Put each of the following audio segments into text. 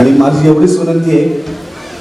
आणि माझी एवढीच विनंती आहे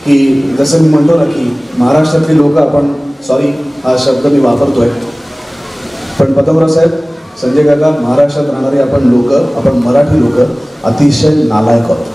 की जसं मी म्हणतो ना की महाराष्ट्रातली लोक आपण सॉरी हा शब्द मी वापरतोय. पण पतंगराव साहेब संजय काका महाराष्ट्रात राहणारे आपण लोक आपण मराठी लोक अतिशय नालायक आहोत.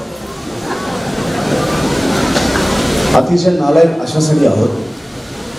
अतिशय नालायक अशासाठी आहोत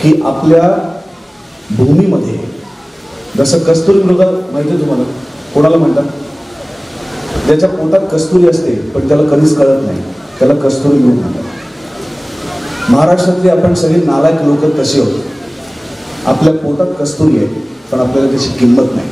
की आपल्या भूमीमध्ये जसं कस्तुरी मृग माहिती आहे तुम्हाला? कोणाला म्हणतात? ज्याच्या पोटात कस्तुरी असते पण त्याला कधीच कळत नाही. त्याला कस्तुरी घेऊन म्हणतात. महाराष्ट्रातली आपण सगळी नालायक लोक तसे होतो. आपल्या पोटात कस्तुरी आहे पण आपल्याला त्याची किंमत नाही.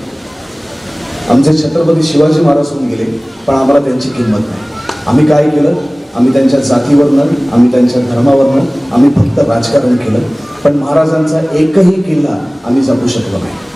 आमचे छत्रपती शिवाजी महाराज होऊन गेले पण आम्हाला त्यांची किंमत नाही. आम्ही काय केलं? आम्ही त्यांच्या जातीवरनं आम्ही त्यांच्या धर्मावरनं आम्ही फक्त राजकारण केलं. पण महाराजांचा एकही किल्ला आम्ही जपू शकलो नाही.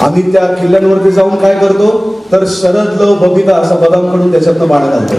आम्ही त्या किल्ल्यांवरती जाऊन काय करतो? तर शरद लव बबिता असा बदामकडून त्याच्यातनं बाण घालतो.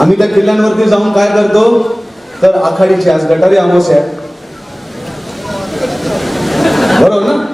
आम्ही त्या किल्ल्यांवरती जाऊन काय करतो? तर आखाडीची आज गटारी अमावस्या आहे. बरोबर ना?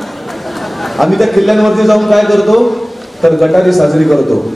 आम्ही त्या किल्ल्यांवरती जाऊन काय करतो? तर गटारी साजरी करतो.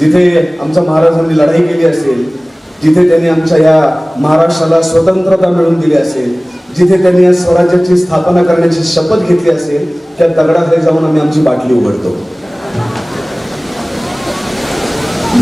जिथे आमच्या महाराजांनी लढाई केली असेल जिथे त्यांनी आमच्या या महाराष्ट्राला स्वतंत्रता मिळवून दिली असेल जिथे त्यांनी या स्वराज्याची स्थापना करण्याची शपथ घेतली असेल त्या दगडाकडे जाऊन आम्ही आमची बाटली उघडतो.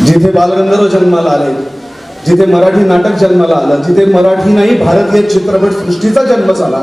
जिथे बालगंधर्व जन्माला आले जिथे मराठी नाटक जन्माला आलं जिथे मराठी नाही भारतीय चित्रपट सृष्टीचा जन्म झाला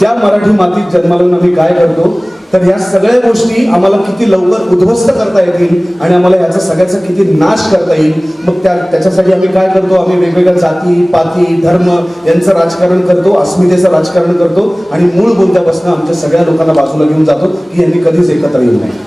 त्या मराठी मातीत जन्माला आम्ही काय करतो? तर या सगळ्या गोष्टी आम्हाला किती लवकर उद्ध्वस्त करता येतील आणि आम्हाला याचा सगळ्याचा किती नाश करता येईल? मग त्या त्याच्यासाठी आम्ही काय करतो? आम्ही वेगवेगळ्या जाती पाती धर्म यांचं राजकारण करतो अस्मितेचं राजकारण करतो आणि मूळ बोलत्यापासून आमच्या सगळ्या लोकांना बाजूला घेऊन जातो की यांनी कधीच एकत्र येऊ नये.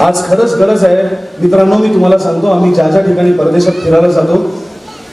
आज खरंच गरज आहे. मित्रांनो मी तुम्हाला सांगतो आम्ही ज्या ज्या ठिकाणी परदेशात फिरायला जातो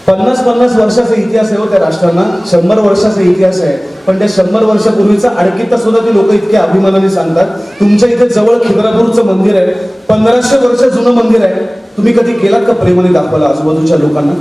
पन्नास पन्नास वर्षाचा इतिहास आहे हो त्या राष्ट्रांना. शंभर वर्षाचा इतिहास आहे. पण त्या शंभर वर्षापूर्वीचा अडकीता सुद्धा ते लोक इतक्या अभिमानाने सांगतात. तुमच्या इथे जवळ खिद्रापूरचं मंदिर आहे. पंधराशे वर्ष जुनं मंदिर आहे. तुम्ही कधी गेलात का प्रेमाने दाखवायला आजूबाजूच्या लोकांना?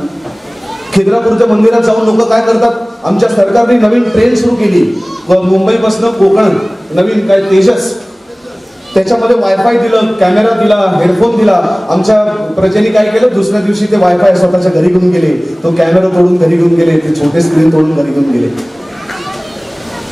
खिद्रापूरच्या मंदिरात जाऊन लोक काय करतात? आमच्या सरकारने नवीन ट्रेन सुरू केली. मुंबईपासून कोकण. नवीन काय तेजस. त्याच्यामध्ये वायफाय दिलं कॅमेरा दिला हेडफोन दिला. आमच्या प्रजेने काय केलं? दुसऱ्या दिवशी ते वायफाय स्वतःच्या घरी घेऊन गेले. तो कॅमेरा तोडून घरी घेऊन गेले. ते छोटे स्क्रीन तोडून घरी घेऊन गेले.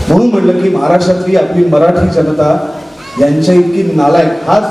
म्हणून म्हटलं की महाराष्ट्रातली आपली मराठी जनता यांच्या इतकी नालायक. आज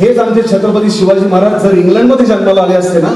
हेच आमचे छत्रपती शिवाजी महाराज जर इंग्लंडमध्ये जन्माला आले असते ना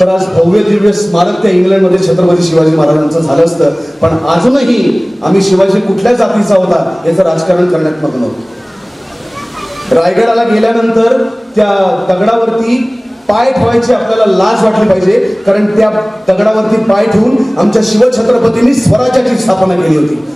तर आज भव्य दिव्य स्मारक त्या इंग्लंडमध्ये छत्रपती शिवाजी महाराजांचं झालं असतं. पण अजूनही आम्ही शिवाजी कुठल्या जातीचा होता याचं राजकारण करण्यात मग्न होतो. रायगडाला गेल्यानंतर त्या दगडावरती पाय ठेवायची आपल्याला लाज वाटली पाहिजे. कारण त्या दगडावरती पाय ठेवून आमच्या शिवछत्रपतींनी स्वराज्याची स्थापना केली होती.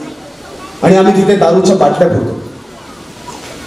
आणि आम्ही तिथे दारूच्या बाटल्या ठेवतो.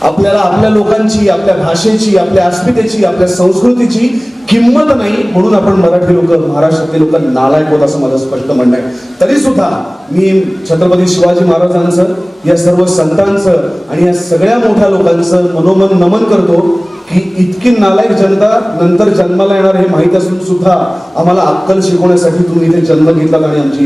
आपल्याला आपल्या लोकांची आपल्या भाषेची आपल्या अस्मितेची आपल्या संस्कृतीची किंमत नाही म्हणून आपण मराठी लोक महाराष्ट्रातले लोक नालायक होत असं माझं स्पष्ट म्हणणं आहे. तरी सुद्धा मी छत्रपती शिवाजी महाराजांचं या सर्व संतांचं आणि या सगळ्या मोठ्या लोकांचं मनोमन नमन करतो. की इतकी नालायक जनता नंतर जन्माला येणार हे माहीत असून सुद्धा आम्हाला अक्कल शिकवण्यासाठी तुम्ही इथे जन्म घेतलात आणि आमची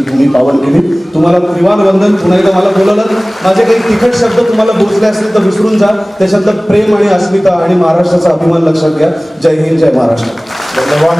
भूमी पावन केली. तुम्हाला त्रिवान वंदन पुन्हा एकदा मला बोलवलं. माझे काही तिखट शब्द तुम्हाला बोचले असतील तर विसरून जा. त्याच्यात प्रेम आणि अस्मिता आणि महाराष्ट्राचा अभिमान लक्षात घ्या. जय हिंद जय महाराष्ट्र. धन्यवाद.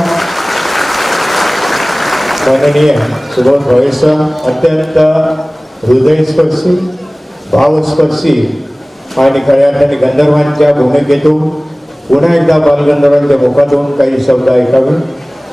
माननीय सुबोध भावेचा अत्यंत हृदयस्पर्शी भावस्पर्शी आणि खऱ्या अर्थाने गंधर्वांच्या भूमिकेतून पुन्हा एकदा बालगंधर्वांच्या मुखातून काही शब्द ऐकावे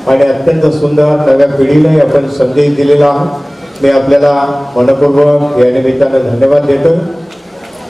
आणि अत्यंत सुंदर नव्या पिढीलाही आपण संदेश दिलेला आहात मी आपल्याला मनपूर्वक या निमित्तानं धन्यवाद देतो